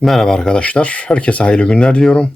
Merhaba arkadaşlar. Herkese hayırlı günler diliyorum.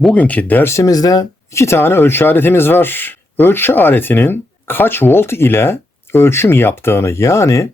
Bugünkü dersimizde iki tane ölçü aletimiz var. Ölçü aletinin kaç volt ile ölçüm yaptığını yani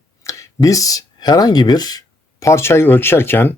biz herhangi bir parçayı ölçerken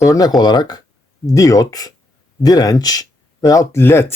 örnek olarak diyot, direnç veyahut led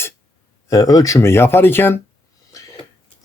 e, ölçümü yapar iken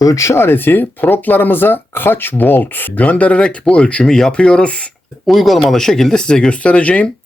ölçü aleti proplarımıza kaç volt göndererek bu ölçümü yapıyoruz. Uygulamalı şekilde size göstereceğim.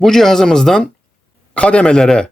Bu cihazımızdan kademelere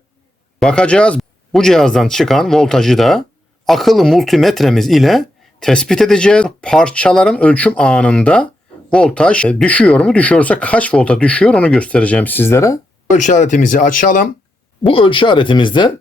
bakacağız. Bu cihazdan çıkan voltajı da akıllı multimetremiz ile tespit edeceğiz. Parçaların ölçüm anında voltaj düşüyor mu? Düşüyorsa kaç volta düşüyor onu göstereceğim sizlere. Ölçü aletimizi açalım. Bu ölçü aletimizde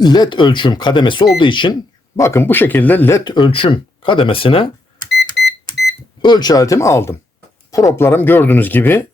led ölçüm kademesi olduğu için bakın bu şekilde led ölçüm kademesine ölçü aletimi aldım. Proplarım gördüğünüz gibi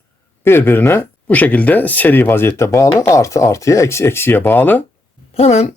birbirine bu şekilde seri vaziyette bağlı. Artı artıya eksi eksiye bağlı. Hemen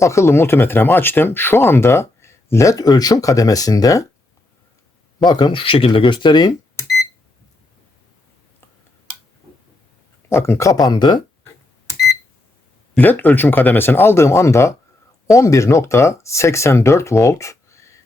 akıllı multimetremi açtım. Şu anda led ölçüm kademesinde bakın şu şekilde göstereyim. Bakın kapandı. LED ölçüm kademesini aldığım anda 11.84 volt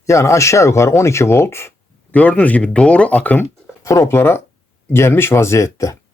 yani aşağı yukarı 12 volt gördüğünüz gibi doğru akım proplara gelmiş vaziyette.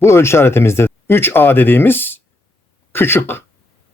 Bu ölçü aletimizde 3A dediğimiz küçük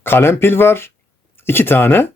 kalem pil var. 2 tane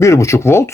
1.5 volt.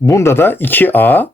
Bunda da 2A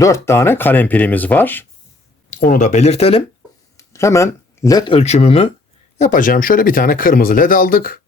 4 tane kalem pilimiz var. Onu da belirtelim. Hemen led ölçümümü yapacağım. Şöyle bir tane kırmızı led aldık.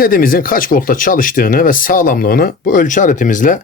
LED'imizin kaç voltta çalıştığını ve sağlamlığını bu ölçü aletimizle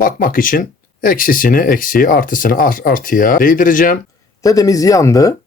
bakmak için eksisini eksiği artısını artıya değdireceğim. LED'imiz yandı.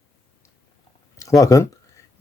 Bakın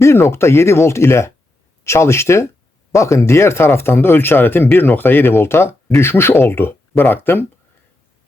1.7 volt ile çalıştı. Bakın diğer taraftan da ölçü aletim 1.7 volta düşmüş oldu. Bıraktım.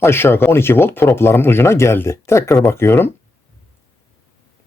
Aşağı yukarı 12 volt propların ucuna geldi. Tekrar bakıyorum.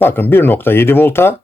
Bakın 1.7 volta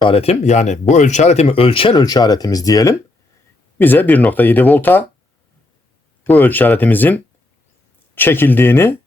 aletim yani bu ölçü aletimi ölçen ölçü aletimiz diyelim. Bize 1.7 volta bu ölçü aletimizin çekildiğini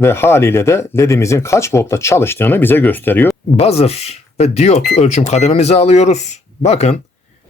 ve haliyle de ledimizin kaç voltta çalıştığını bize gösteriyor. Buzzer ve diyot ölçüm kadememizi alıyoruz. Bakın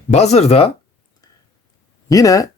buzzer'da yine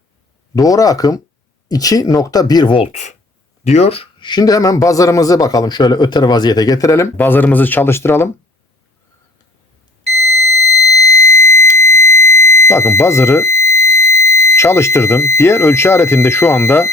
doğru akım 2.1 volt diyor. Şimdi hemen buzzer'ımızı bakalım şöyle öter vaziyete getirelim. Buzzer'ımızı çalıştıralım. Bakın buzzer'ı çalıştırdım. Diğer ölçü aletinde şu anda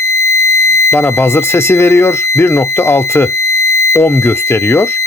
bana buzzer sesi veriyor. 1.6 ohm gösteriyor.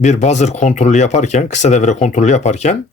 Bir buzzer kontrolü yaparken, kısa devre kontrolü yaparken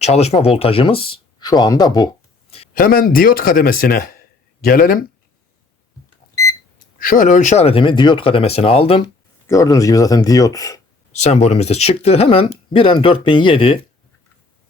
çalışma voltajımız şu anda bu. Hemen diyot kademesine gelelim. Şöyle ölçü aletimi diyot kademesine aldım. Gördüğünüz gibi zaten diyot sembolümüz de çıktı. Hemen biren 4007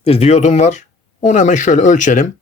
bir diyodum var. Onu hemen şöyle ölçelim.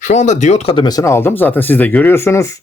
Şu anda diyot kademesini aldım. Zaten siz de görüyorsunuz.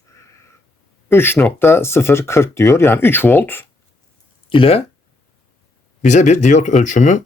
3.040 diyor. Yani 3 volt ile bize bir diyot ölçümü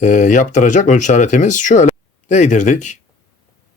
e, yaptıracak ölçü. Şöyle değdirdik.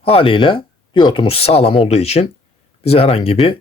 Haliyle diyotumuz sağlam olduğu için bize herhangi bir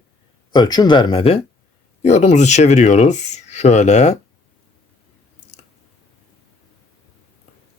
ölçüm vermedi. Diyodumuzu çeviriyoruz. Şöyle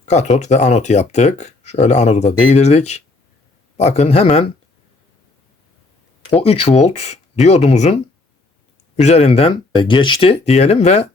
katot ve anot yaptık. Şöyle anodu da değdirdik. Bakın hemen o 3 volt diyodumuzun üzerinden geçti diyelim ve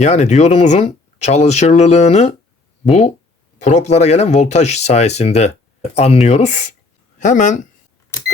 yani diyodumuzun çalışırlılığını bu proplara gelen voltaj sayesinde anlıyoruz. Hemen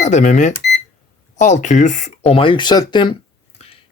kadememi 600 ohm'a yükselttim.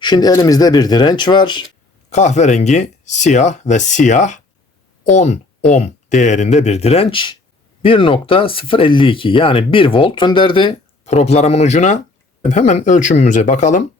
Şimdi elimizde bir direnç var. Kahverengi, siyah ve siyah 10 ohm değerinde bir direnç. 1.052 yani 1 volt gönderdi proplarımın ucuna. Hemen ölçümümüze bakalım.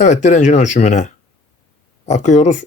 Evet direncin ölçümüne bakıyoruz.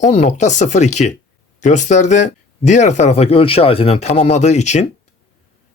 10.02 gösterdi. Diğer taraftaki ölçü aletinden tamamladığı için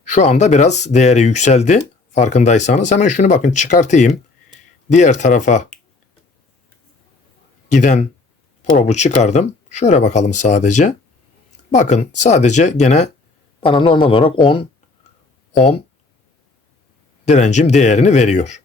şu anda biraz değeri yükseldi. Farkındaysanız hemen şunu bakın çıkartayım. Diğer tarafa giden probu çıkardım. Şöyle bakalım sadece. Bakın sadece gene bana normal olarak 10 ohm direncim değerini veriyor.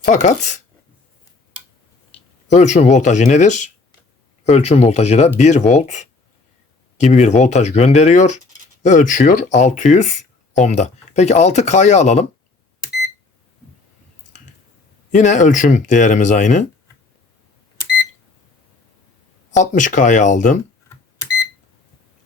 Fakat ölçüm voltajı nedir? ölçüm voltajı da 1 volt gibi bir voltaj gönderiyor ve ölçüyor 600 ohm'da. Peki 6K'yı alalım. Yine ölçüm değerimiz aynı. 60K'yı aldım.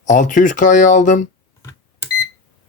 600K'yı aldım.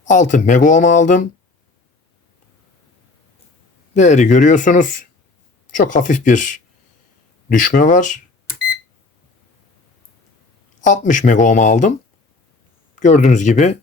6 mega ohm aldım. Değeri görüyorsunuz. Çok hafif bir düşme var. 60 mega ohm aldım. Gördüğünüz gibi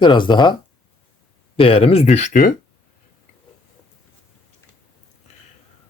biraz daha değerimiz düştü.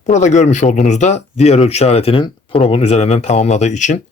Burada görmüş olduğunuzda diğer ölçü aletinin probun üzerinden tamamladığı için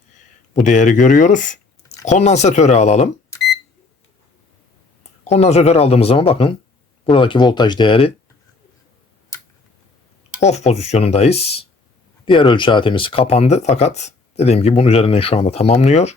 bu değeri görüyoruz. Kondansatörü alalım. Kondansatör aldığımız zaman bakın buradaki voltaj değeri off pozisyonundayız. Diğer ölçü aletimiz kapandı fakat dediğim gibi bunun üzerinden şu anda tamamlıyor.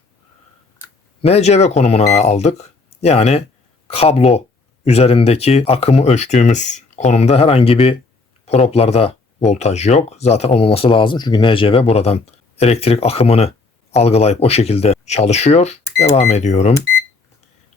NCV konumuna aldık. Yani kablo üzerindeki akımı ölçtüğümüz konumda herhangi bir proplarda voltaj yok. Zaten olmaması lazım çünkü NCV buradan elektrik akımını algılayıp o şekilde çalışıyor. Devam ediyorum.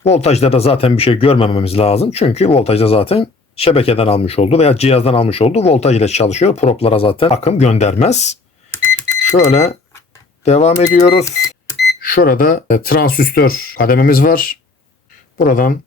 Voltajda da zaten bir şey görmememiz lazım. Çünkü voltajda zaten şebekeden almış oldu veya cihazdan almış oldu. Voltaj ile çalışıyor. Proplara zaten akım göndermez. Şöyle devam ediyoruz. Şurada e, transistör kadememiz var. Buradan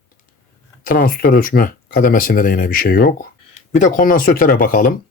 transistör ölçme kademesinde de yine bir şey yok. Bir de kondansatöre bakalım.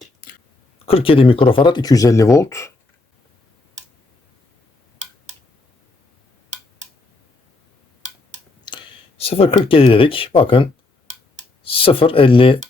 47 mikrofarad 250 volt. ...0.47 dedik. Bakın 0.50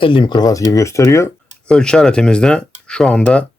50 mikrofarad gibi gösteriyor. Ölçü aletimizde şu anda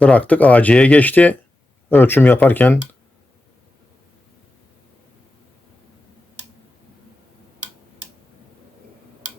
bıraktık. AC'ye geçti. Ölçüm yaparken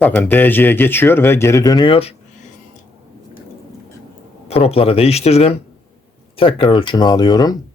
bakın DC'ye geçiyor ve geri dönüyor. Propları değiştirdim. Tekrar ölçümü alıyorum.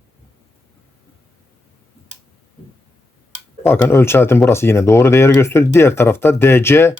Bakın ölçü burası yine doğru değeri gösteriyor. Diğer tarafta DC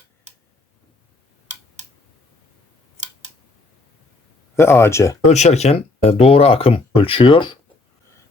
ve AC. Ölçerken e, doğru akım ölçüyor.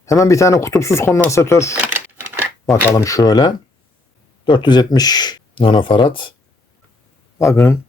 Hemen bir tane kutupsuz kondansatör bakalım şöyle. 470 nanofarad. Bakın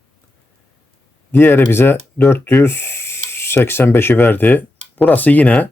diğeri bize 485'i verdi. Burası yine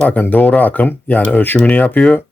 bakın doğru akım yani ölçümünü yapıyor.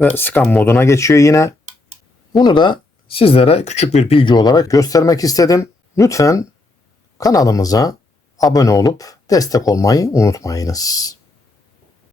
Ve scan moduna geçiyor yine. Bunu da sizlere küçük bir bilgi olarak göstermek istedim. Lütfen kanalımıza abone olup destek olmayı unutmayınız.